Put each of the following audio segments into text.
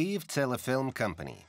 Eve Telefilm Company.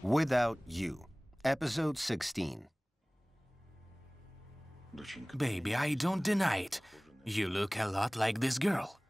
Without You, Episode 16. Baby, I don't deny it. You look a lot like this girl.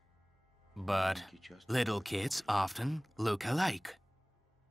But little kids often look alike.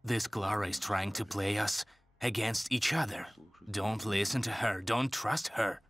This Clara is trying to play us against each other. Don't listen to her. Don't trust her.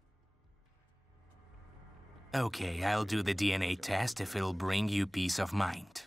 Okay, I'll do the DNA test if it'll bring you peace of mind.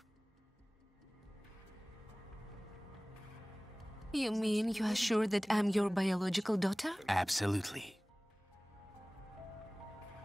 You mean you are sure that I'm your biological daughter? Absolutely.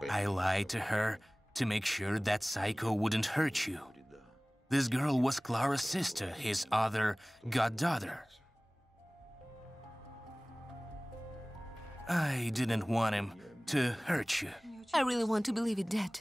I lied to her to make sure that Psycho wouldn't hurt you. This girl was Clara's sister, his other goddaughter. I didn't want him to hurt you. I really want to believe it, Dad.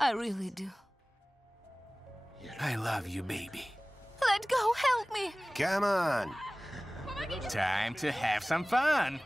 I really do. I love you, baby. Let go, help me! Come on! Time to have some fun.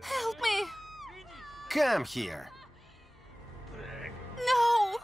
Help me! Come here! No!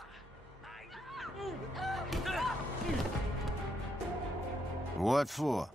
What for?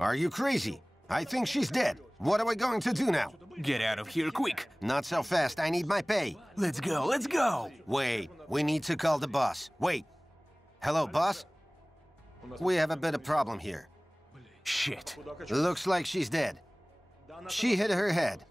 Are you crazy? I think she's dead. What are we going to do now? Get out of here quick. Not so fast, I need my pay. Let's go, let's go. Wait, we need to call the boss. Wait. Hello, boss? We have a bit of problem here. Shit. Looks like she's dead. She hit her head.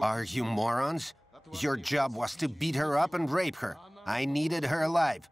Are you morons? Your job was to beat her up and rape her. I needed her alive.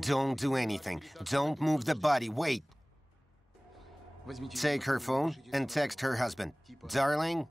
Don't do anything. Don't move the body. Wait. Take her phone and text her husband. Darling,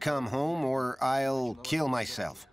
come home or I'll kill myself.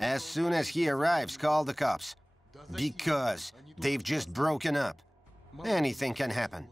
As soon as he arrives, call the cops. Because they've just broken up. Anything can happen.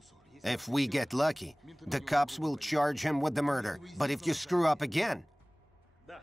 If we get lucky, the cops will charge him with the murder. But if you screw up again...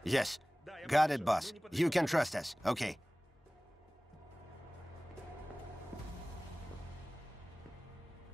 Yes. Got it, boss. You can trust us. Okay.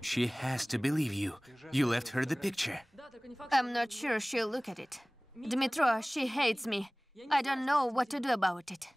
She has to believe you. You left her the picture. I'm not sure she'll look at it. Dmitro, she hates me. I don't know what to do about it.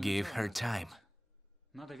Give her time.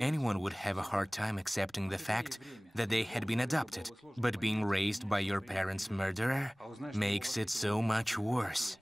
Anyone would have a hard time accepting the fact that they had been adopted, but being raised by your parents' murderer makes it so much worse.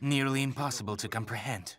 Nearly impossible to comprehend.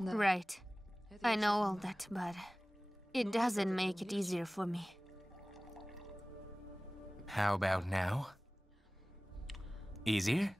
Right. I know all that, but it doesn't make it easier for me. How about now? Easier?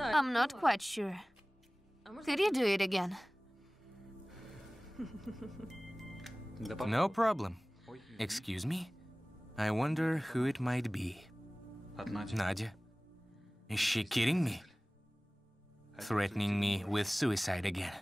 I'm not quite sure. Could you do it again? No problem. Excuse me? I wonder who it might be. Nadia? Is she kidding me? Threatening me with suicide again.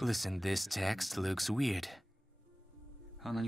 Listen, this text looks weird.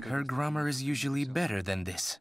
Her grammar is usually better than this.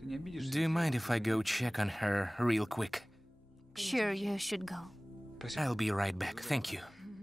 Do you mind if I go check on her real quick? Sure, you should go. I'll be right back, thank you.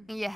Yeah.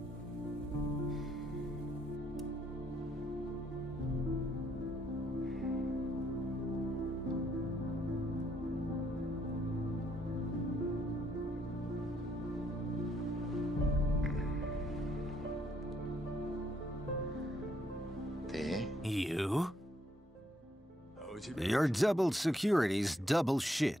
Your double security's double shit.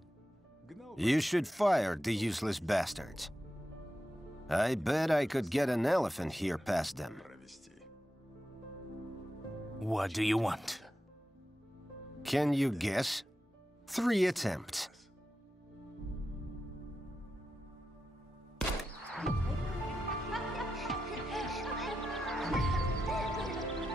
You should fire the useless bastards. I bet I could get an elephant here past them. What do you want? Can you guess? Three attempts.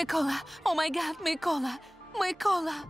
Mikola! Oh my god, Mikola! Mikola!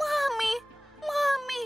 Mommy! Mommy!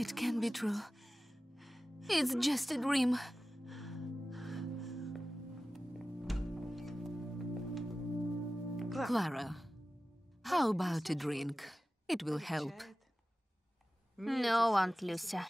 It can be true. It's just a dream. How a drink? It will help. No, Aunt Lucia.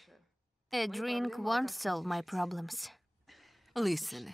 A drink won't solve my problems. Listen,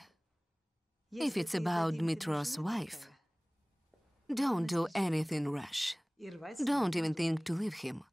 if it's about Dmitro's wife, don't do anything rash. Don't even think to leave him.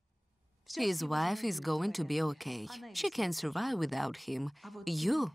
His wife is going to be okay. She can survive without him. You,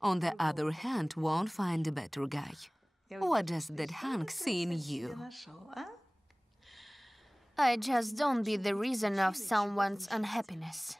on the other hand, won't find a better guy. What does that hunk see in you? I just don't be the reason of someone's unhappiness.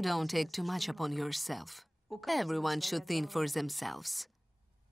Don't take too much upon yourself. Everyone should think for themselves.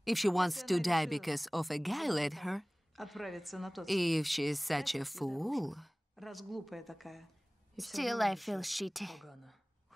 If she wants to die because of a guy, let her. If she's such a fool, Still, I feel shitty.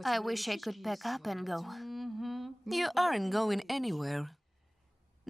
I wish I could pack up and go. you aren't going anywhere.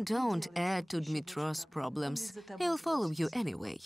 Don't add to Dmitro's problems. He'll follow you anyway.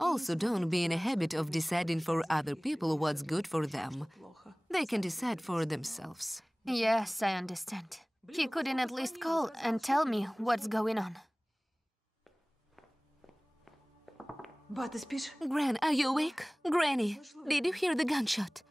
Also, don't be in a habit of deciding for other people what's good for them. They can decide for themselves. Yes, I understand. He couldn't at least call and tell me what's going on. Gran, are you awake? Granny, did you hear the gunshot?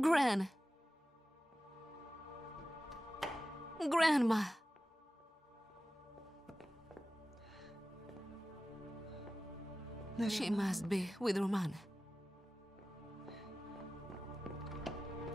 Gran. Grandma. She must be with Roman.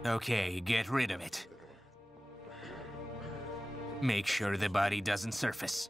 Okay, get rid of it. Make sure the body doesn't surface.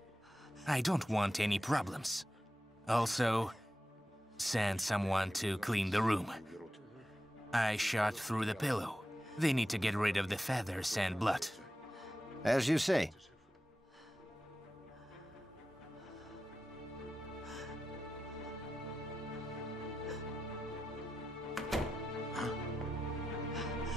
I don't want any problems. Also, send someone to clean the room. I shot through the pillow. They need to get rid of the feathers and blood. As you say.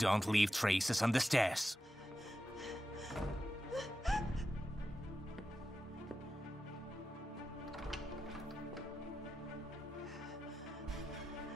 Don't leave traces on the stairs.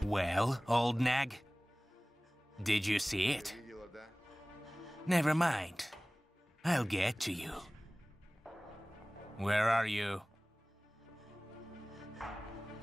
Well, old nag? Did you see it? Never mind. I'll get to you. Where are you?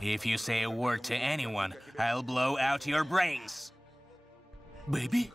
If you say a word to anyone, I'll blow out your brains. Baby?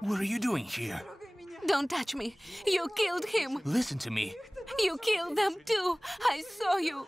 What are you doing here? Don't touch me. You killed him. Listen to me. You killed them too. I saw you.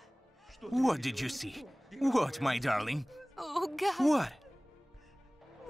What did you see? What, my darling? Oh, God. What?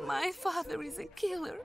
My father is a killer.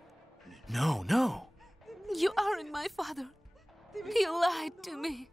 No, no. You aren't my father. He lied to me.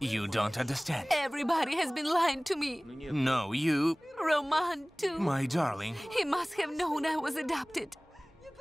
You don't understand. Everybody has been lying to me. No, you. Roman, too. My darling. He must have known I was adopted.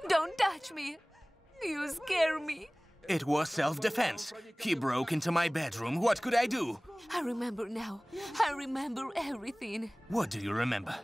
Don't touch me. You scare me. It was self defense. He broke into my bedroom. What could I do? I remember now. I remember everything. What do you remember?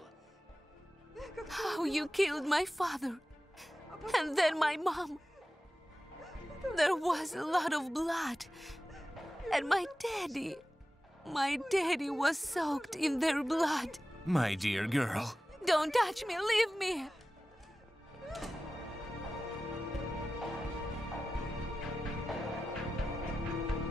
How you killed my father. And then my mom. There was a lot of blood. And my daddy. My daddy was soaked in their blood. My dear girl. Don't touch me, leave me.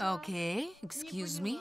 Okay, excuse me.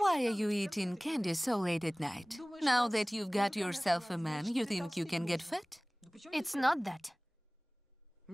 Why are you eating candy so late at night? Now that you've got yourself a man, you think you can get fat? It's not that.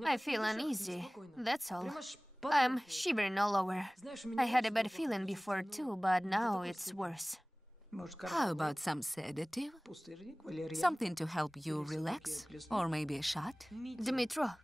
I feel uneasy, that's all. I'm shivering all over. I had a bad feeling before too, but now it's worse. How about some sedative? Something to help you relax? Or maybe a shot? Dmitro.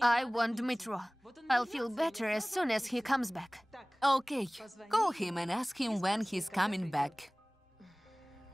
I want Dmitro. I'll feel better as soon as he comes back. Okay, call him and ask him when he's coming back.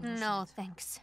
No, thanks.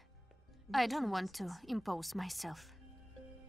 I don't want to impose myself.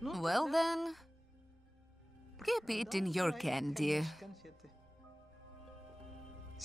Well then, keep eating your candy.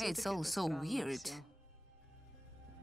It's all so weird.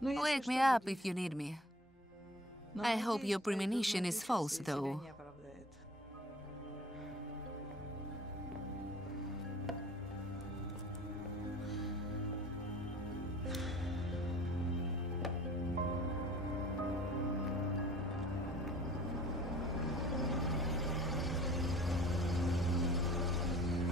Wake me up if you need me. I hope your premonition is false, though.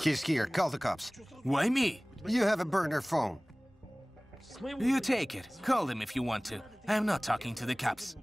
He's here. Call the cops. Why me? You have a burner phone. You take it. Call them if you want to. I'm not talking to the cops.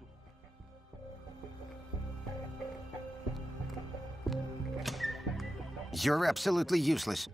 You're absolutely useless.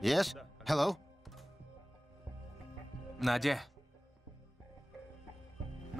Yes? Hello? Nadia.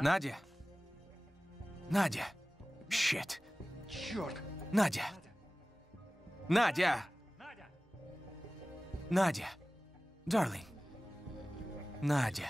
Nadia. Nadia. Shit. Nadia. Nadia. Nadia. Darling. Nadia.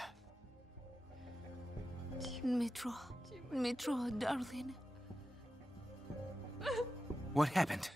Dmitro, Dmitro, darling. What happened?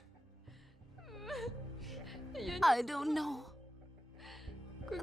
I don't know.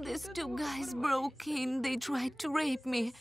These two guys broke in. They tried to rape me.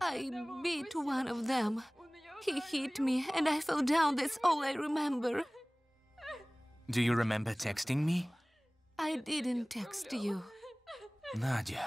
I beat one of them. He hit me and I fell down. That's all I remember. Do you remember texting me? I didn't text you. Nadia.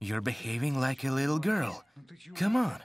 You're behaving like a little girl. Come on.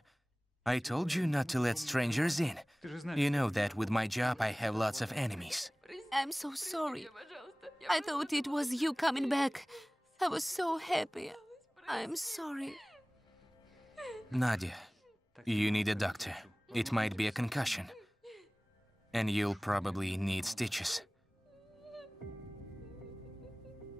I told you not to let strangers in. You know that with my job I have lots of enemies. I'm so sorry. I thought it was you coming back. I was so happy. I'm sorry. Nadia, you need a doctor. It might be a concussion. And you'll probably need stitches.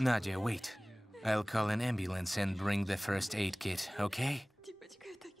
Nadia, wait. I'll call an ambulance and bring the first aid kit, okay?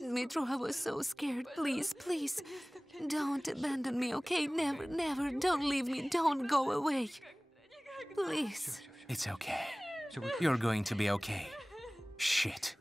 Dmitro, I was so scared. Please, please. Don't abandon me, okay? Never, never. Don't leave me. Don't go away. Please. It's okay. You're going to be okay. Shit.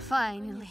Finally.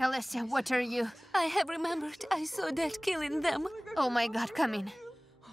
Alessia, what are you? I have remembered. I saw Dad killing them. Oh my god, come in.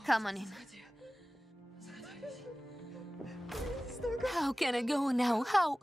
Come on in. How can I go now? How?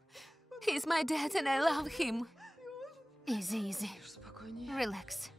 He's my dad and I love him. Easy, easy. Relax.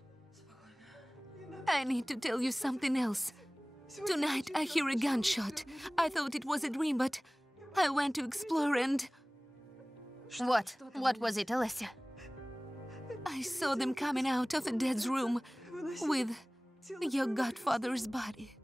I need to tell you something else. Tonight I hear a gunshot. I thought it was a dream, but I went to explore and What? What was it, Alessia? I saw them coming out of dad's room with your godfather's body.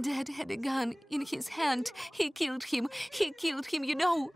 Dad had a gun in his hand. He killed him. He killed him, you know.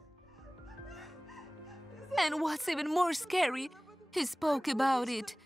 And what's even more scary, he spoke about it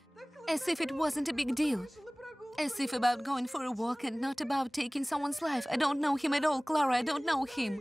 as if it wasn't a big deal. As if about going for a walk and not about taking someone's life. I don't know him at all, Clara. I don't know him.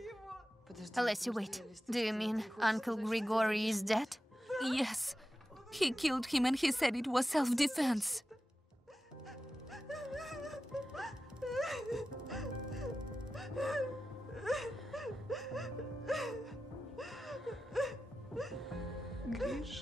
Alessia, wait. Do you mean Uncle Grigory is dead? Yes. He killed him and he said it was self defense.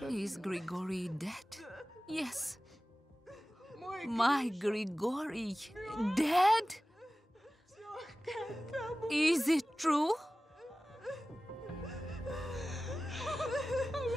Is Grigory dead? Yes. My Grigory dead? Is it true?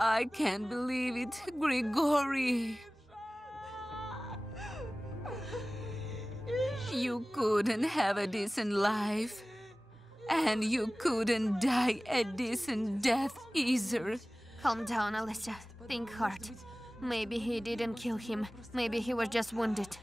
I can't believe it, Grigory. You couldn't have a decent life. And you couldn't die a decent death either. Calm down, Alessia. Think hard. Maybe he didn't kill him. Maybe he was just wounded.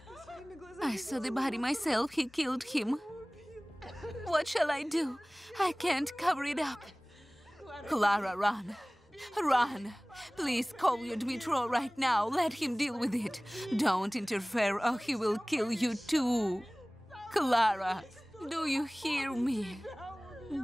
I saw the body myself. He killed him. What shall I do? I can't cover it up. Clara, run. Run. Please call your Dmitro right now. Let him deal with it. Don't interfere or he will kill you too. Clara, Do you hear me?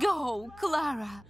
Go, Clara.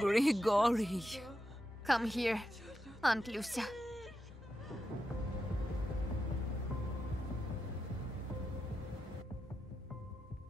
Grigory. Come here, Aunt Lucia.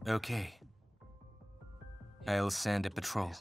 Okay. I'll send a patrol.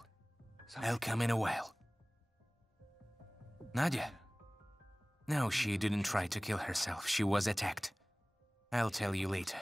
I'll come in a while. Nadia? No, she didn't try to kill herself. She was attacked. I'll tell you later.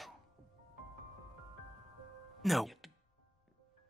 No.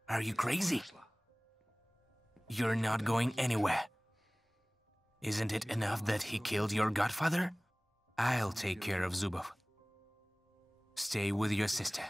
Are you crazy? You're not going anywhere. Isn't it enough that he killed your godfather? I'll take care of Zubov. Stay with your sister.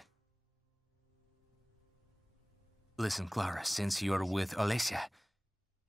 Listen, Clara, since you're with Olesya,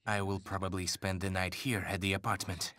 I will probably spend the night here at the apartment.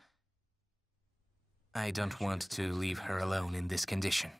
I don't want to leave her alone in this condition.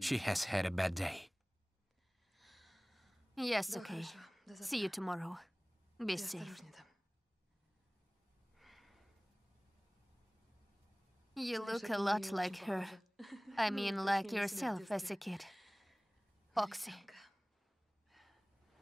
She has had a bad day. Yes, okay. See you tomorrow. Be safe. You look a lot like her. I mean, like yourself as a kid. Foxy.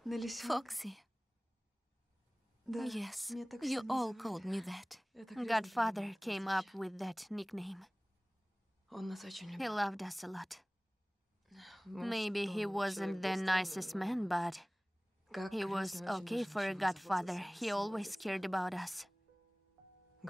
Foxy. Yes, you all called me that. Godfather came up with that nickname. He loved us a lot. Maybe he wasn't the nicest man, but he was okay for a godfather. He always cared about us.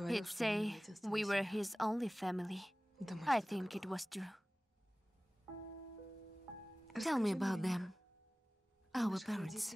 He'd say we were his only family. I think it was true. Tell me about them our parents.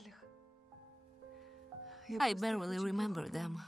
I barely remember them.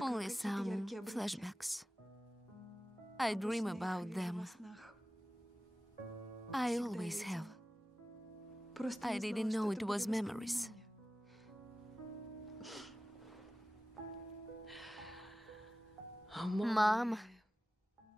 Only some flashbacks. I dream about them. I always have. I didn't know it was memories. Mom,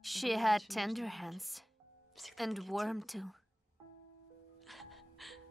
she had tender hands. And warm too.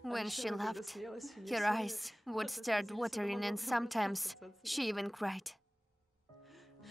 When she laughed, her eyes would start watering and sometimes she even cried.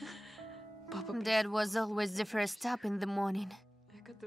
Dad was always the first up in the morning,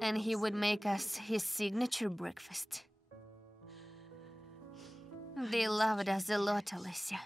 and he would make us his signature breakfast. They loved us a lot, Alicia.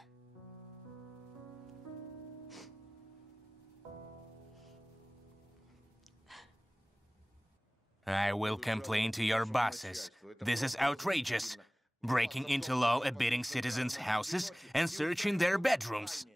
I will complain to your bosses. This is outrageous. Breaking into law-abiding citizens' houses and searching their bedrooms.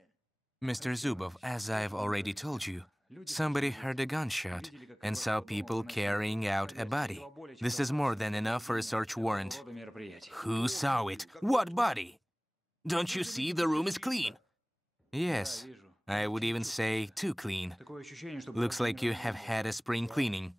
Mr. Zubov, as I've already told you, somebody heard a gunshot and saw people carrying out a body. This is more than enough for a search warrant. Who saw it? What body? Don't you see the room is clean? Yes, I would even say too clean. Looks like you have had a spring cleaning.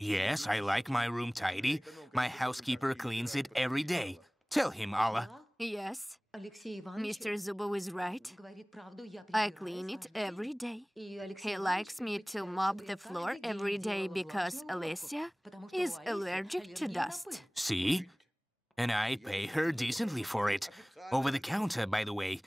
Yes, I like my room tidy. My housekeeper cleans it every day. Tell him, Alla. Yes. Mr. Zubov is right. I clean it every day. He likes me to mop the floor every day because Alicia is allergic to dust. See? And I pay her decently for it. Over the counter, by the way.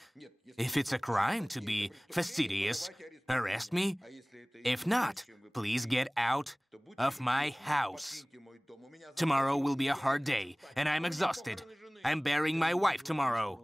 If it's a crime to be fastidious, arrest me. If not, please get out of my house. Tomorrow will be a hard day, and I'm exhausted. I'm burying my wife tomorrow.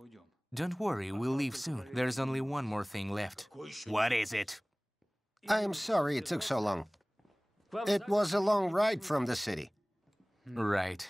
Don't worry, we'll leave soon. There's only one more thing left. What is it? I am sorry it took so long. It was a long ride from the city. Right.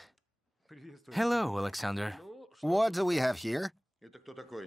Hello, Alexander. What do we have here?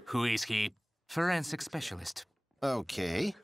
Who is he? Forensic specialist. Okay.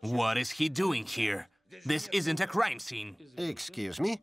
What is he doing here? This isn't a crime scene. Excuse me.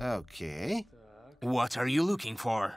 Okay. What are you looking for?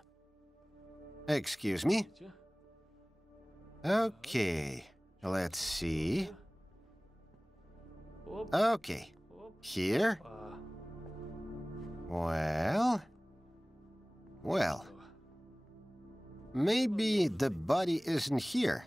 Excuse me. Okay. Let's see. Okay. Here. Well. Well. Maybe the body isn't here,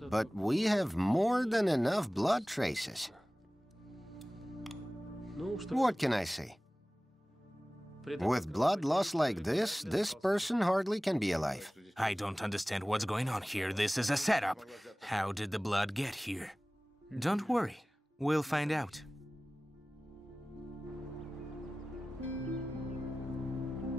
but we have more than enough blood traces. What can I say? With blood loss like this, this person hardly can be alive. I don't understand what's going on here. This is a setup. How did the blood get here? Don't worry. We'll find out.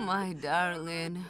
My darling,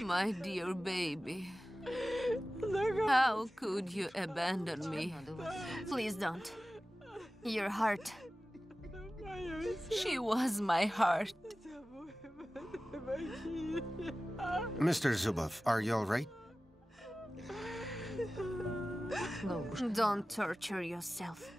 my dear baby. How could you abandon me? Please don't. Your heart. She was my heart. Mr. Zubov, are you all right? Don't torture yourself.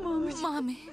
Mommy.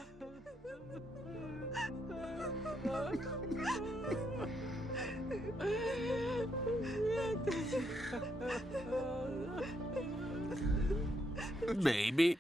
Baby.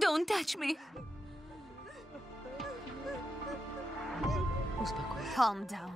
Don't touch me. Calm down.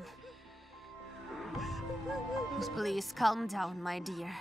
Please calm down, my dear.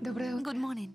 Доброе утро. Good morning.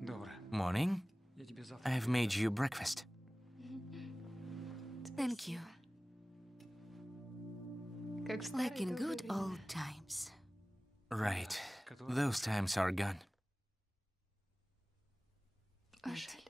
Добре. Morning. Я тебе завтра. I've made you breakfast. Thank you. Как в Like in старые good добрые old times. Right. Those times are gone. времена. Жаль.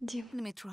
Дим, Dmitro,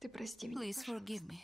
ты прости меня, please пожалуйста. forgive me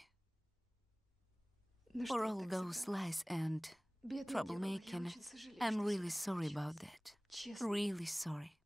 Ну for что all так those всегда? lies and Бедная Ева, я troublemaking. очень сожалею, I'm что really всё sorry так about случилось. that. Честно. Really sorry.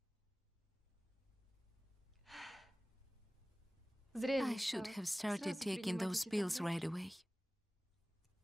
Зря я I не should стала have started сразу taking принимать those эти pills таблетки. right away.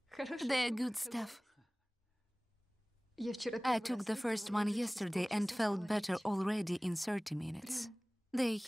Хорошая They're штука, good сказала. stuff. I took the first one yesterday and felt better already in 30 minutes. They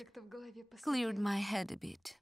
cleared my head a bit,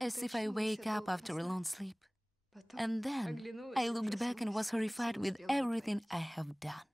as if I wake up after a long sleep. And then I looked back and was horrified with everything I have done.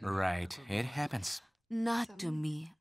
Right, it happens. Not to me.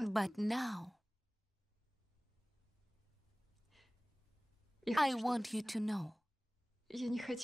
But now. I want you to know.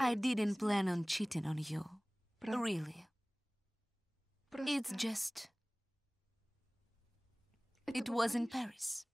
I didn't plan on cheating on you. Правда. Really. Просто It's just, это it был was in Париж. Paris.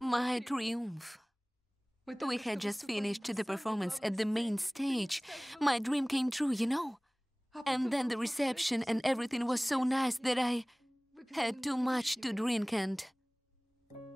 My triumph. Мы We только что had just выступали finished на the самой performance главной at the main сцене. stage. My dream came true, you know. А потом And then the мы reception and просто everything was so nice that I выпили had too много much to пива, drink and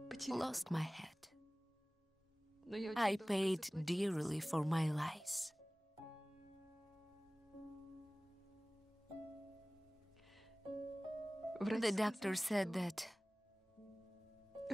потеряла lost my head. Но я очень I долго paid заплатила dearly за for это. my lies. The doctor said that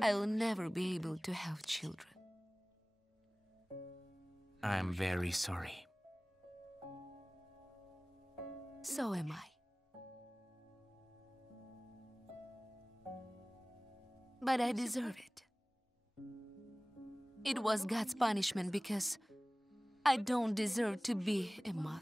I will never be able to have children. I'm very sorry. So am I. But I deserve it. It was God's punishment because I don't deserve to be a mother.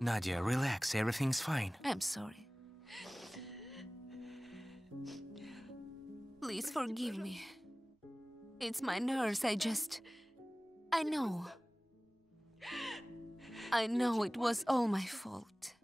Nadia, relax. Everything's fine. I'm sorry. Please forgive me. It's my nerves, I just... I know. I know it was all my fault.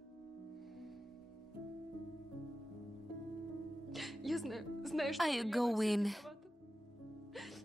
Are you going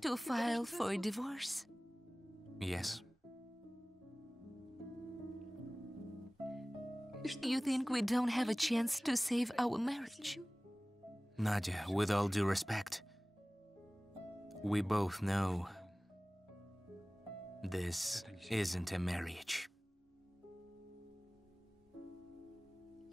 to file for a divorce? Yes. You think we don't have a chance to save our marriage? Nadia, with all due respect, we both know this isn't a marriage.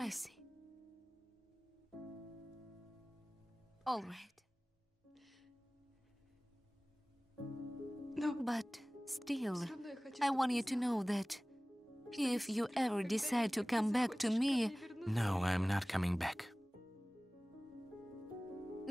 I see. All right. No. But still, I want you to know that if you ever decide to come back to me... No, I'm not coming back.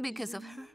Because of her.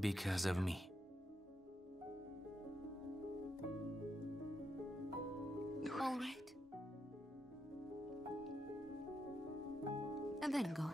Because of me. All right. And then go.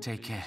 Take care.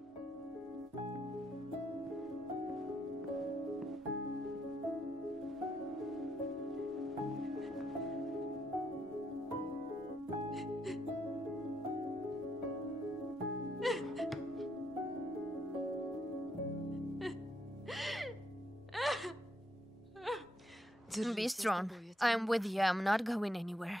Be strong. I'm with you. I'm not going anywhere.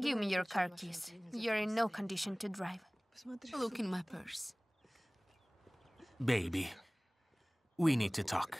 Give me your car keys. You're in no condition to drive. Look in my purse. Baby, we need to talk.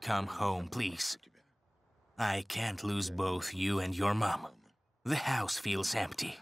Come home, please. I can't lose both you and your mom. The house feels empty.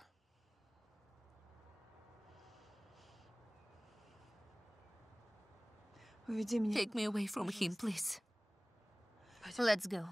Take me away from him, please. Let's go.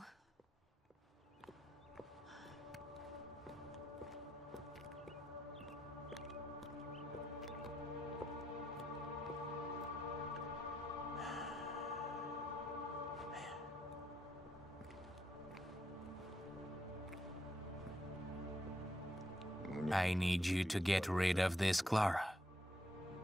I need you to get rid of this Clara.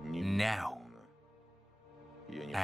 Now.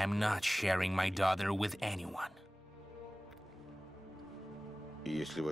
I'm not sharing my daughter with anyone.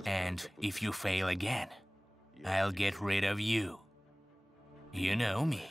And if you fail again, I'll get rid of you. You know me.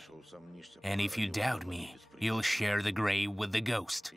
And if you doubt me, you'll share the grave with the ghost.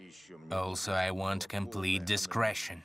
Also, I want complete discretion.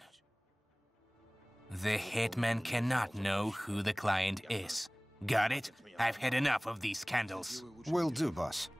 The hitman cannot know who the client is. Got it? I've had enough of these scandals. Will do, boss.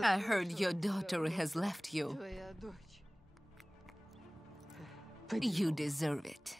I heard your daughter has left you. You deserve it.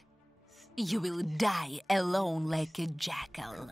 You will die alone like a jackal.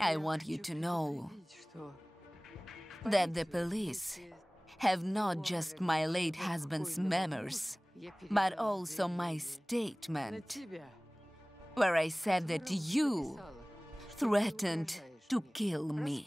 I want you to know that the police have not just my late husband's memos, but also my statement, where I said that you threatened to kill me.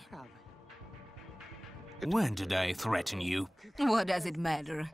When did I threaten you? What does it matter?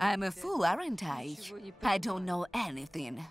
I'm a fool, aren't I? I don't know anything.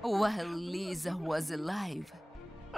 While Lisa was alive,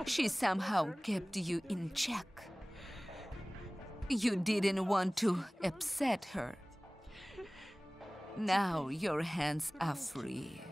she somehow kept you in check. You didn't want to upset her. Now your hands are free.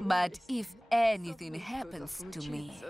But if anything happens to me,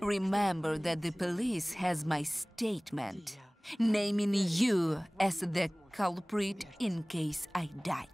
remember that the police has my statement, naming you as the culprit in case I die.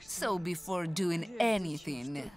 So before doing anything,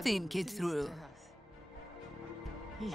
think it through.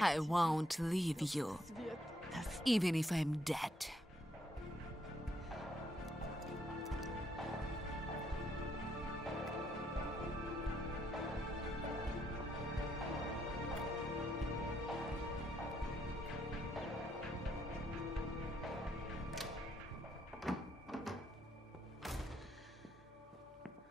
I won't leave you, even if I'm dead.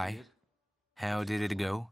Hi. How did it go?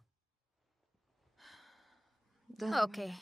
Okay.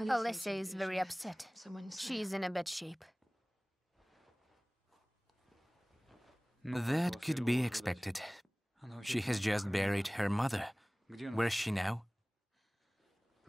Alessia is very upset. She's in a bad shape. That could be expected. She has just buried her mother. Where's she now?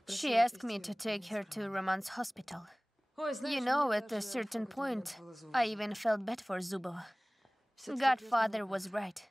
She asked me to take her to Roman's hospital. You know, at a certain point, I even felt bad for Zubov. Godfather was right.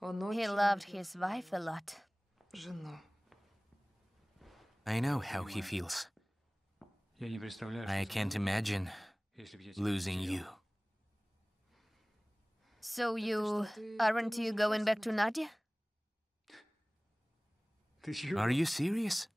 He loved his wife a lot. I know how he feels. I can't imagine losing you. So you... aren't you going back to Nadia? Are you serious?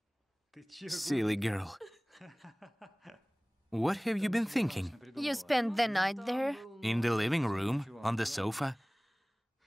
Silly girl. What have you been thinking? You spent the night there? In the living room, on the sofa.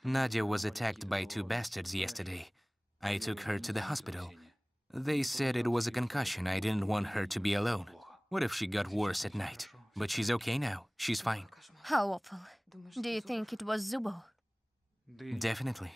Nadia was attacked by two bastards yesterday. I took her to the hospital. They said it was a concussion. I didn't want her to be alone. What if she got worse at night? But she's okay now. She's fine. How awful. Do you think it was Zubov? Definitely.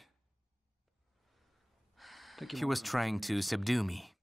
He was trying to subdue me.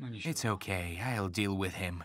It's okay. I'll deal with him.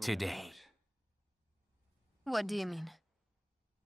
Today. What do you mean?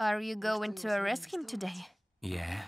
Are you going to arrest him today? Yeah.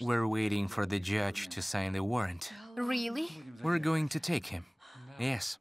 We're waiting for the judge to sign the warrant. Really? We're going to take him. Yes.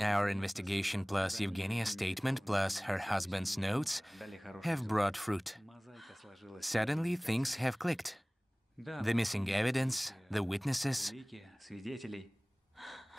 Our investigation plus Evgenia's statement plus her husband's notes have brought fruit. Suddenly things have clicked the missing evidence, the witnesses.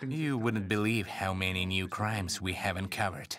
You wouldn't believe how many new crimes we haven't covered.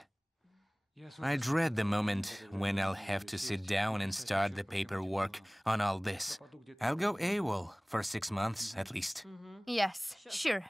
I dread the moment when I'll have to sit down and start the paperwork on all this. I'll go AWOL for six months at least. Yes, sure.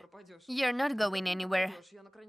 You're not going anywhere.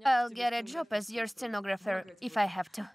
I'll get a job as your stenographer if I have to.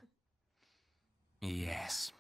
Yes.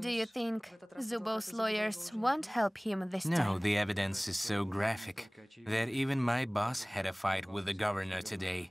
Do you think Zubov's lawyers won't help him this time? No, the evidence is so graphic that even my boss had a fight with the governor today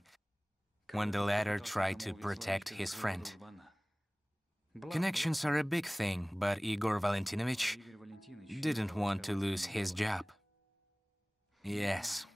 when the latter tried to protect his friend. Connections are a big thing, but Igor Valentinovich didn't want to lose his job. Yes.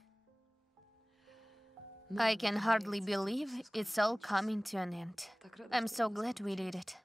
I can hardly believe it's all coming to an end. I'm so glad we did it.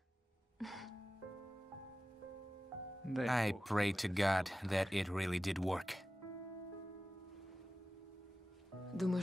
I pray to God that it really did work.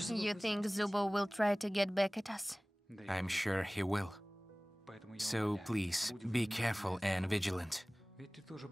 You think Zubov will try to get back at us? I'm sure he will. So please, be careful and vigilant.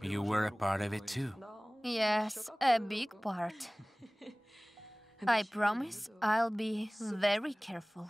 You were a part of it too. Yes, a big part. I promise I'll be very careful.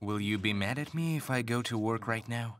Will you be mad at me if I go to work right now?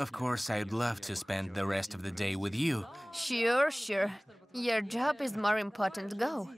Of course, I'd love to spend the rest of the day with you. Sure, sure. Your job is more important. Go.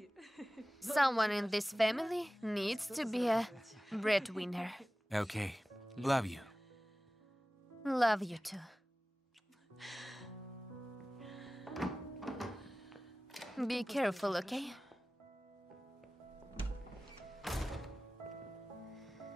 Someone in this family needs to be a breadwinner. Okay. Love you. Love you too. Be careful, okay?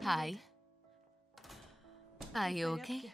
Hi. Are you okay?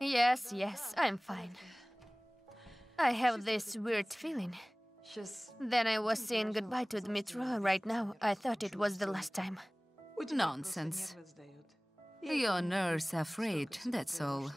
Yes, yes, I'm fine. I have this weird feeling. Then I was saying goodbye to Dmitro right now. I thought it was the last time. Nonsense. Your nerves are frayed, that's all.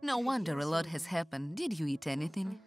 No wonder a lot has happened. Did you eat anything?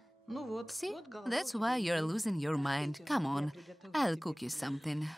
See? That's why you're losing your mind. Come on, I'll cook you something.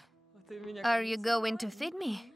Are you going to feed me?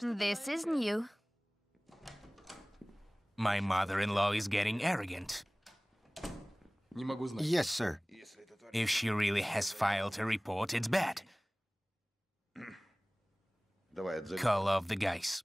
This is new. My mother-in-law is getting arrogant. Yes, sir. If she really has filed a report, it's bad. Call off the guys.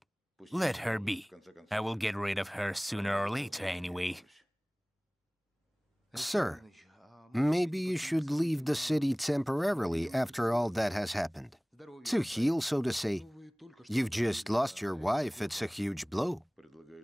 Let her be. I will get rid of her sooner or later anyway. Sir, maybe you should leave the city temporarily after all that has happened. To heal, so to say. You've just lost your wife, it's a huge blow.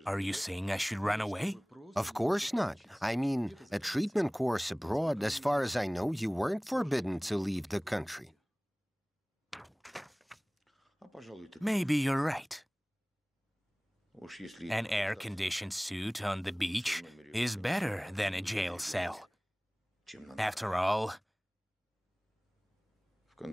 Are you saying I should run away? Of course not. I mean, a treatment course abroad, as far as I know, you weren't forbidden to leave the country. Maybe you're right. An air-conditioned suit on the beach is better than a jail cell. After all,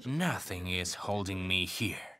nothing is holding me here.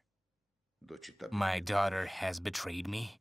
My daughter has betrayed me.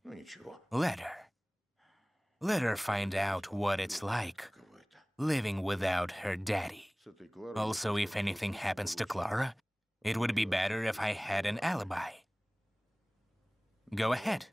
Let her. Let her find out what it's like living without her daddy. Also, if anything happens to Clara, it would be better if I had an alibi. Go ahead.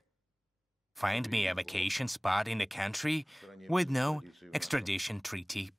Find me a vacation spot in the country with no extradition treaty.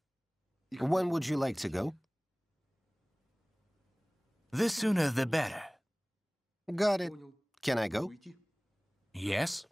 When would you like to go? The sooner the better. Got it. Can I go? Yes?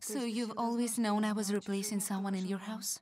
So you've always known I was replacing someone in your house?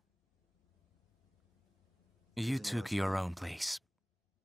You took your own place.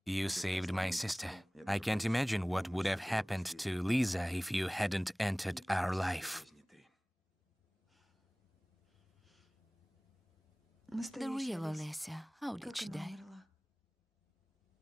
You saved my sister. I can't imagine what would have happened to Lisa if you hadn't entered our life. The real Olesya. How did she die?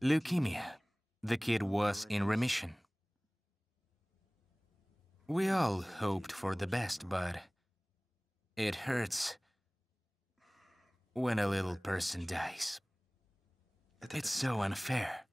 Leukemia. The kid was in remission. We all hoped for the best, but it hurts when a little person dies. It's so unfair.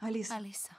Alisa. Alisa.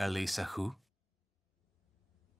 Alisa who?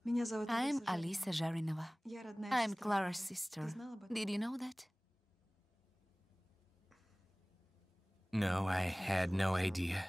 меня зовут I'm Алиса Alisa Zharinova. Я родная I'm сестра Clara's Клары. sister. Ты знала об этом? Did you know that? No, I had no idea.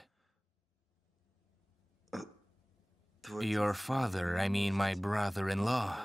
Your father, I mean my brother-in-law,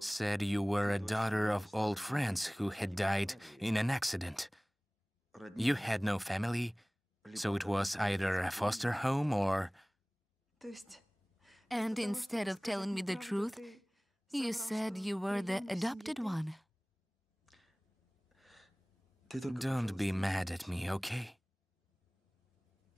said you were a daughter of old friends who had died in an accident. You had no family, so it was either a foster home or... And instead of telling me the truth, you said you were the adopted one. Don't be mad at me, okay?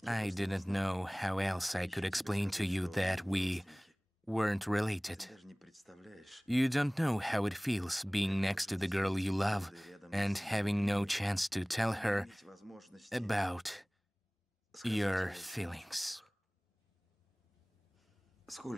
I didn't know how else I could explain to you that we weren't related. You don't know how it feels being next to the girl you love and having no chance to tell her about your feelings.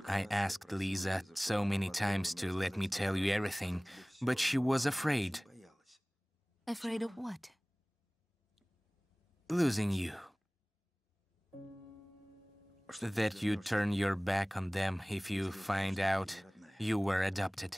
I asked Lisa so many times to let me tell you everything, but she was afraid Afraid of what? losing you. That you'd turn your back on them if you find out you were adopted.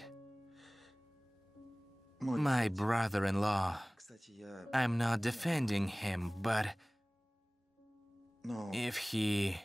My brother in law, I'm not defending him, but if he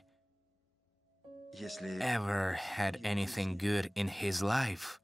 ever had anything good in his life,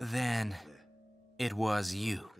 then it was you.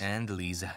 And Lisa.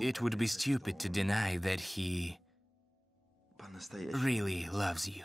It would be stupid to deny that he really loves you.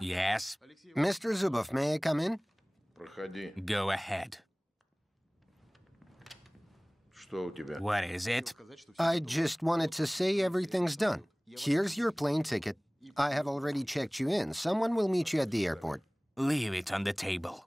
Yes? Mr. Zubov, may I come in? Go ahead. Что у тебя? What is it? I just wanted to say everything's done. Here's your plane ticket. I have already checked you in. Someone will meet you at the airport. Leave it on the table.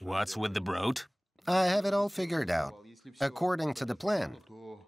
What's with the broad? I have it all figured out. According to the plan,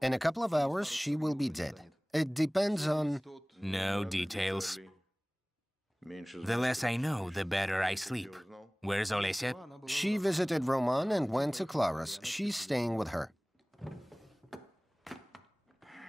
in a couple of hours, she will be dead. It depends on. No details. The less I know, the better I sleep. Where's Olesya? She visited Roman and went to Clara's. She's staying with her.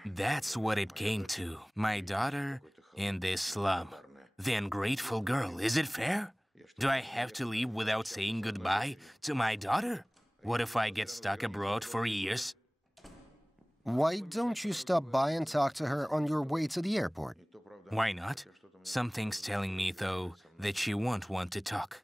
That's what it came to. My daughter in this slum. The ungrateful girl, is it fair? Do I have to leave without saying goodbye to my daughter? What if I get stuck abroad for years? Why don't you stop by and talk to her on your way to the airport? Why not? Something's telling me, though, that she won't want to talk.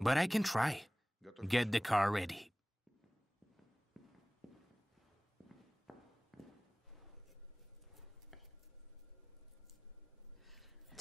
But I can try. Get the car ready.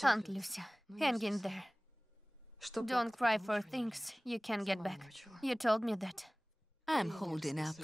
Aunt Lucia, hang in there. Don't cry for things you can get back. You told me that. I'm holding up.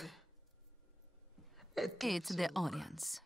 It's the audience.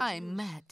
I'm mad.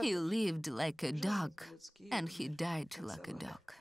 He lived like a dog, and he died like a dog.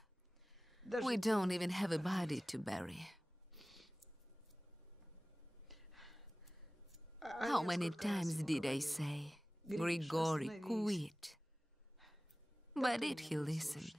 We don't even have a body to bury. How many times did I say, Grigori, quit? But did he listen?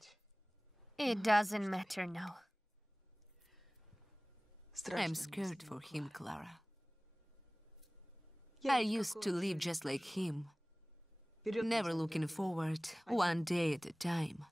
It doesn't matter now. I'm scared for him, Clara. I used to live just like him, never looking forward, one day at a time.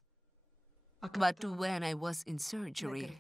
But when I was in surgery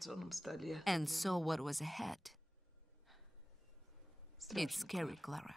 and saw what was ahead, it's scary, Clara.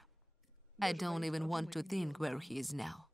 I don't even want to think where he is now.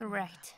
Right.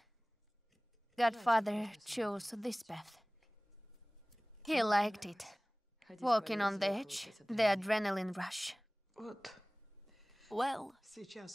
Godfather chose this path. He liked it. Walking on the edge, the adrenaline rush. What? Well,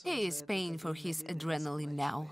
he is paying for his adrenaline now.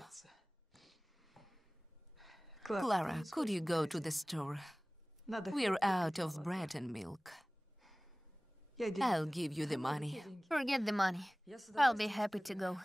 Clara, could you go to the store? We're out of bread and milk. I'll give you the money. Forget the money. I'll be happy to go.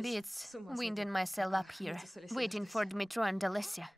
Beats winding myself up here, waiting for Dmitro and Olesya.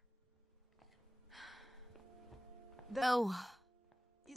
Oh,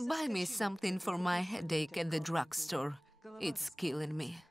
buy me something for my headache at the drugstore. It's killing me.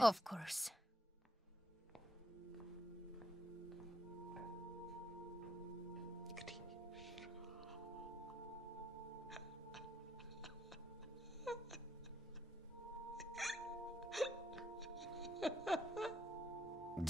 Of course.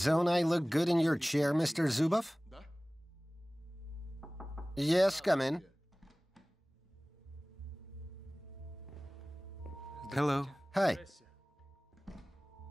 Don't I look good in your chair, Mr. Zubov? Yes, come in. Hello. Hi.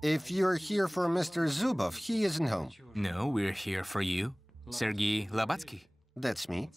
If you're here for Mr. Zubov, he isn't home. No, we're here for you. Sergei Labatsky. That's me.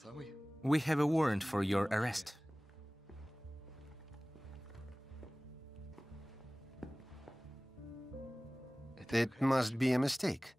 We have a warrant for your arrest. It must be a mistake.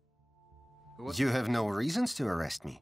You have no reasons to arrest me.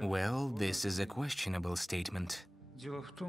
Well, this is a questionable statement.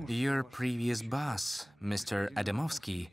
Your previous boss, Mr. Adamovsky,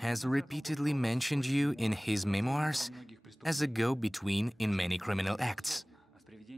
has repeatedly mentioned you in his memoirs as a go-between in many criminal acts.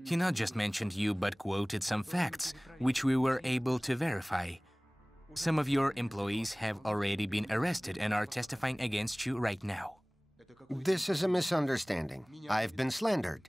He not just mentioned you, but quoted some facts, which we were able to verify. Some of your employees have already been arrested and are testifying against you right now. This is a misunderstanding. I've been slandered.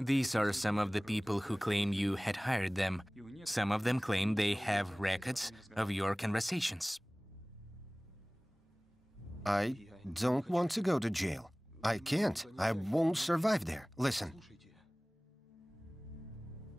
These are some of the people who claim you had hired them. Some of them claim they have records of your conversations. I don't want to go to jail. I can't. I won't survive there. Listen.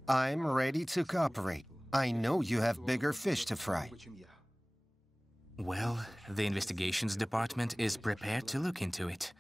I'm ready to cooperate. I know you have bigger fish to fry. Well, the investigations department is prepared to look into it.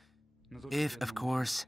If, of course,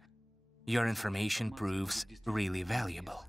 your information proves really valuable.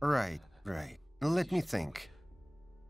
Right, right. Let me think.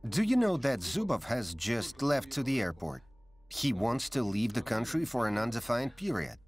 Do you know that Zubov has just left to the airport? He wants to leave the country for an undefined period.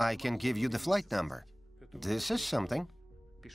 I can give you the flight number. This is something.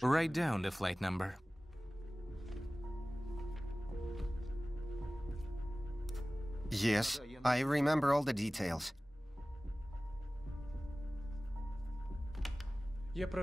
Write down the flight number. Yes, I remember all the details.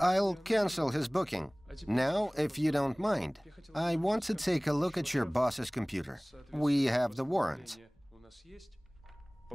I'll cancel his booking. Now, if you don't mind, I want to take a look at your boss's computer. We have the warrant.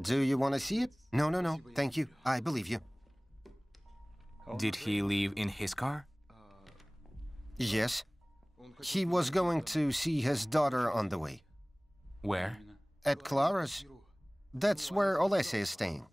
Do you want to see it? No, no, no. Thank you. I believe you. Did he leave in his car? Yes. He was going to see his daughter on the way. Where? At Clara's. That's where Olesya is staying.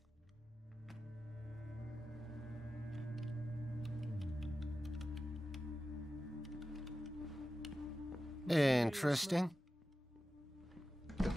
Interesting.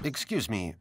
Excuse me,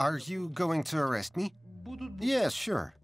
are you going to arrest me? Yes, sure.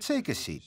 Take a seat.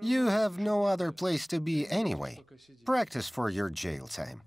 You have no other place to be anyway. Practice for your jail time.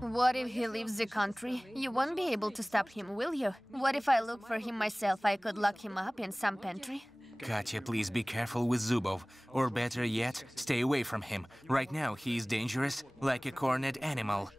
What if he leaves the country? You won't be able to stop him, will you? What if I look for him myself? I could lock him up in some pantry. Katya, please be careful with Zubov. Or better yet, stay away from him. Right now, he is dangerous, like a cornered animal.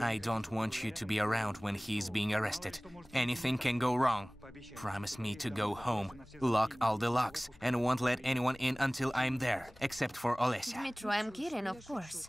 I don't want you to be around when he is being arrested. Anything can go wrong. Promise me to go home, lock all the locks, and won't let anyone in until I'm there, except for Olesya. Dmitro, I'm kidding, of course.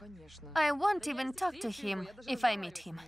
I won't even talk to him if I meet him.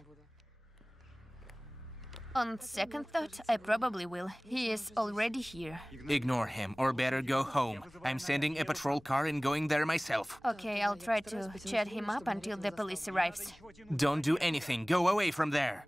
On second thought, I probably will. He is already here. Ignore him, or better go home. I'm sending a patrol car and going there myself. Okay, I'll try to chat him up until the police arrives. Don't do anything. Go away from there.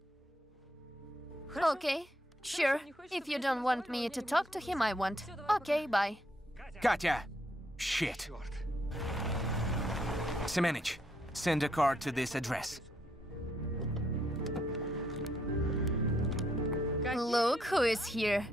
Okay, sure. If you don't want me to talk to him, I won't. Okay, bye. Katya! Shit. Semenich, send a car to this address. Look who is here.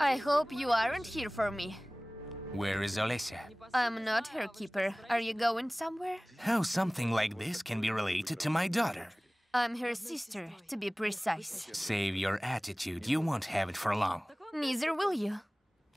I hope you aren't here for me. Where is Olesya? I'm not her keeper. Are you going somewhere? How something like this can be related to my daughter? I'm her sister, to be precise. Save your attitude. You won't have it for long. Neither will you.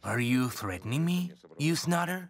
Are you threatening me, you snotter?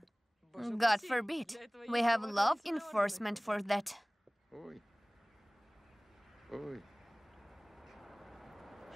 God forbid. We have law enforcement for that.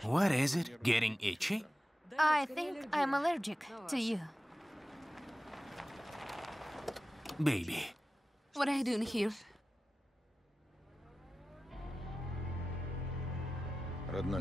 What is it? Getting itchy? I think I'm allergic to you. Baby. What are you doing here?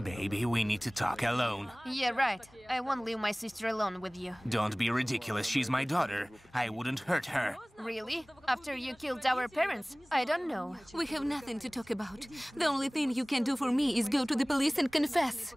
Baby, we need to talk alone. Yeah, right. I won't leave my sister alone with you. Don't be ridiculous, she's my daughter. I wouldn't hurt her. Really? After you killed our parents? I don't know. We have nothing to talk about. The only thing you can do for me is go to the police and confess.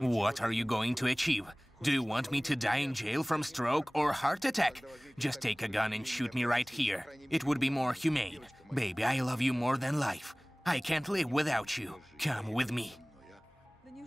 What are you going to achieve? Do you want me to die in jail from stroke or heart attack? Just take a gun and shoot me right here. It would be more humane. Baby, I love you more than life. I can't live without you. Come with me.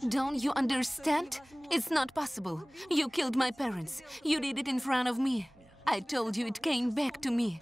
Don't you understand? It's not possible. You killed my parents. You did it in front of me. I told you it came back to me.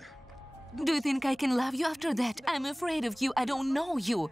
Do you think I can love you after that? I'm afraid of you. I don't know you.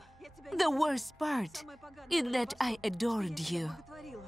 The worst part is that I adored you.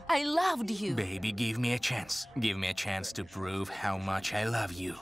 I loved you. Baby, give me a chance. Give me a chance to prove how much I love you.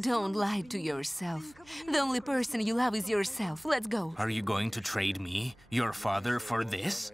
Don't lie to yourself. The only person you love is yourself. Let's go. Are you going to trade me, your father, for this?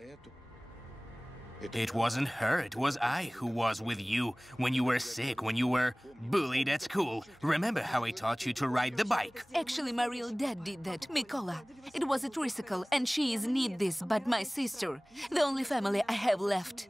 It wasn't her, it was I who was with you when you were sick, when you were bullied at school. Remember how I taught you to ride the bike? Actually, my real dad did that, Mikola. It was a tricycle, and she is need this, but my sister, the only family I have left.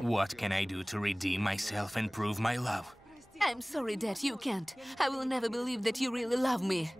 What can I do to redeem myself and prove my love? I'm sorry, Dad, you can't. I will never believe that you really love me.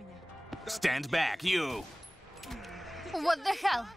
Stand back, you! What the hell?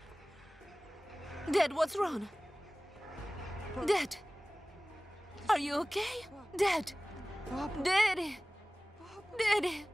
Dad, what's wrong? Dad! Are you okay? Dad! Daddy! Daddy!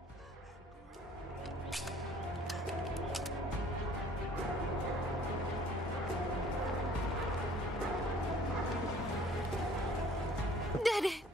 Daddy!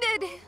Daddy!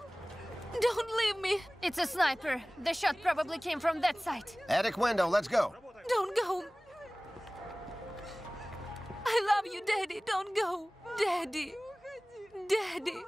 Don't leave me! It's a sniper. The shot probably came from that side. Attic window, let's go. Don't go! I love you, Daddy! Don't go! Daddy! Daddy!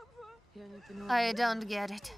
I don't get it.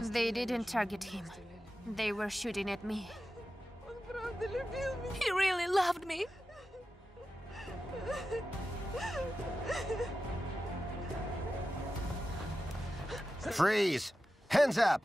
They didn't target him. They were shooting at me. He really loved me! Freeze! Hands up!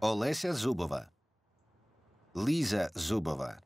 Олеся Зубова. Ліза Зубова.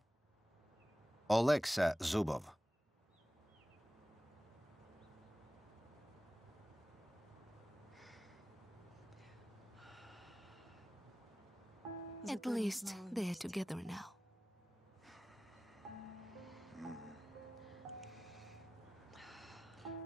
Олекса Зубов. At least they're together now.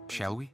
Shall we?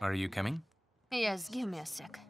Are you coming? Yes, give me a sec.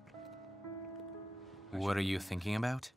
What are you thinking about?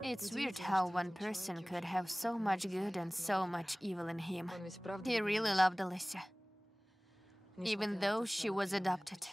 It's weird how one person could have so much good and so much evil in him. He really loved Alicia, even though she was adopted.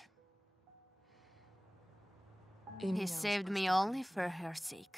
He saved me only for her sake.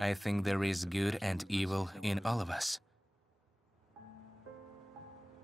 I think there is good and evil in all of us.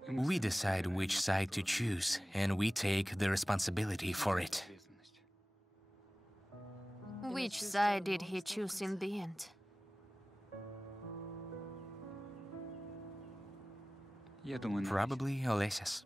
We decide which side to choose, and we take the responsibility for it. Which side did he choose in the end? Probably Olesya's.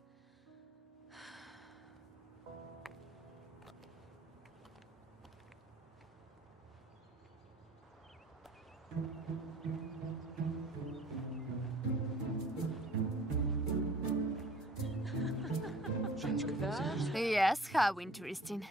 Yes, how interesting.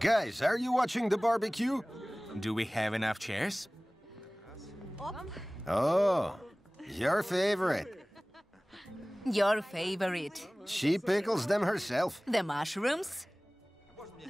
Guys, are you watching the barbecue? Do we have enough chairs? Oh, your favorite. Your favorite. She pickles them herself. The mushrooms?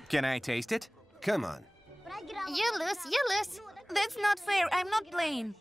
Can I taste it? Come on. You lose, you lose. That's not fair. I'm not playing.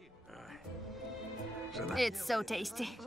It's so tasty.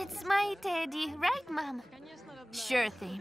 It's my teddy, right, Mom? Sure thing.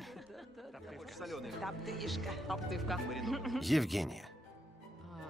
Evgenia,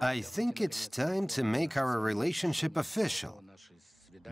I think it's time to make our relationship official.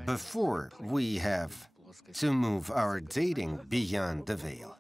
before we have to move our dating beyond the veil.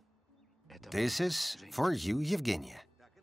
This is for you, Evgenia.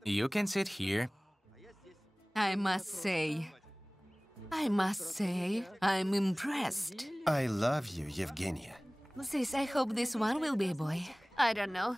You can sit here. I must say, I must say, I'm impressed. I love you, Evgenia. Sis, I hope this one will be a boy. I don't know.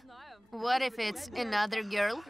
What if it's another girl?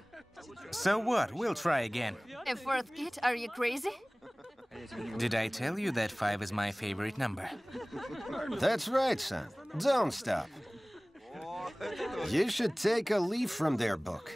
So what? We'll try again. A fourth kid? Are you crazy? Did I tell you that five is my favorite number? That's right, son. Don't stop. You should take a leaf from their book.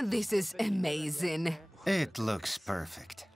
This is amazing. It looks perfect.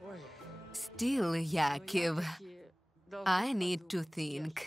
Still, Yakiv, I need to think.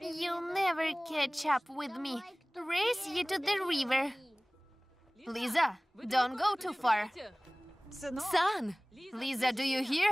You'll never catch up with me. Race you to the river. Lisa, don't go too far. Son! Lisa, do you hear?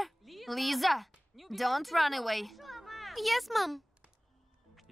Lisa, don't run away. Yes, Mom.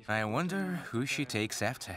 I wonder who she takes after.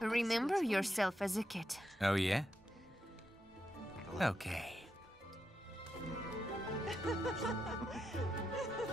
Remember yourself as a kid. Oh, yeah? Okay.